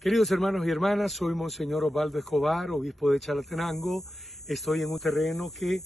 Queridos hermanos y hermanas, soy Monseñor Osvaldo Escobar, obispo de Chalatenango. Estoy en un terreno que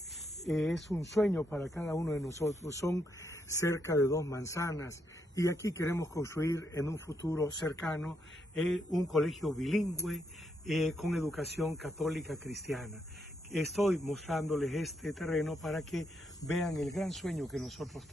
es un sueño para cada uno de nosotros. Son cerca de dos manzanas y aquí queremos construir en un futuro cercano eh, un colegio bilingüe eh, con educación católica cristiana. Estoy mostrándoles este terreno para que vean el gran sueño que nosotros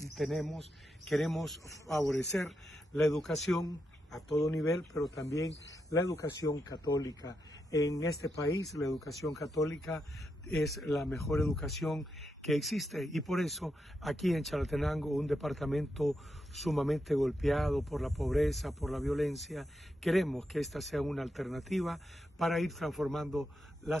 tenemos. Queremos favorecer la educación a todo nivel, pero también la educación católica. En este país la educación católica es la mejor educación que existe y por eso aquí en Chalatenango, un departamento sumamente golpeado por la pobreza, por la violencia, queremos que esta sea una alternativa para ir transformando la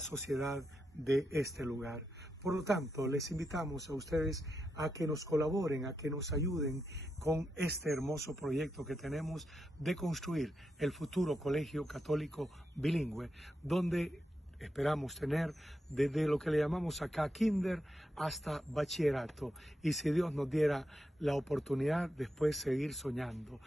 sociedad de este lugar. Por lo tanto, les invitamos a ustedes a que nos colaboren, a que nos ayuden con este hermoso proyecto que tenemos de construir el futuro colegio católico bilingüe, donde esperamos tener desde lo que le llamamos acá kinder hasta bachillerato y si Dios nos diera la oportunidad después seguir soñando.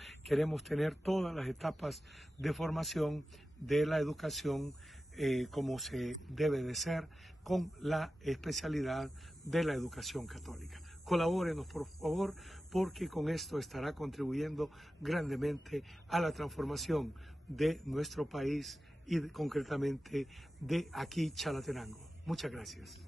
Queremos tener todas las etapas de formación de la educación eh, como se debe de ser con la especialidad de la educación católica. Colabórenos, por favor, porque con esto estará contribuyendo grandemente a la transformación de nuestro país y concretamente de aquí Chalatenango. Muchas gracias.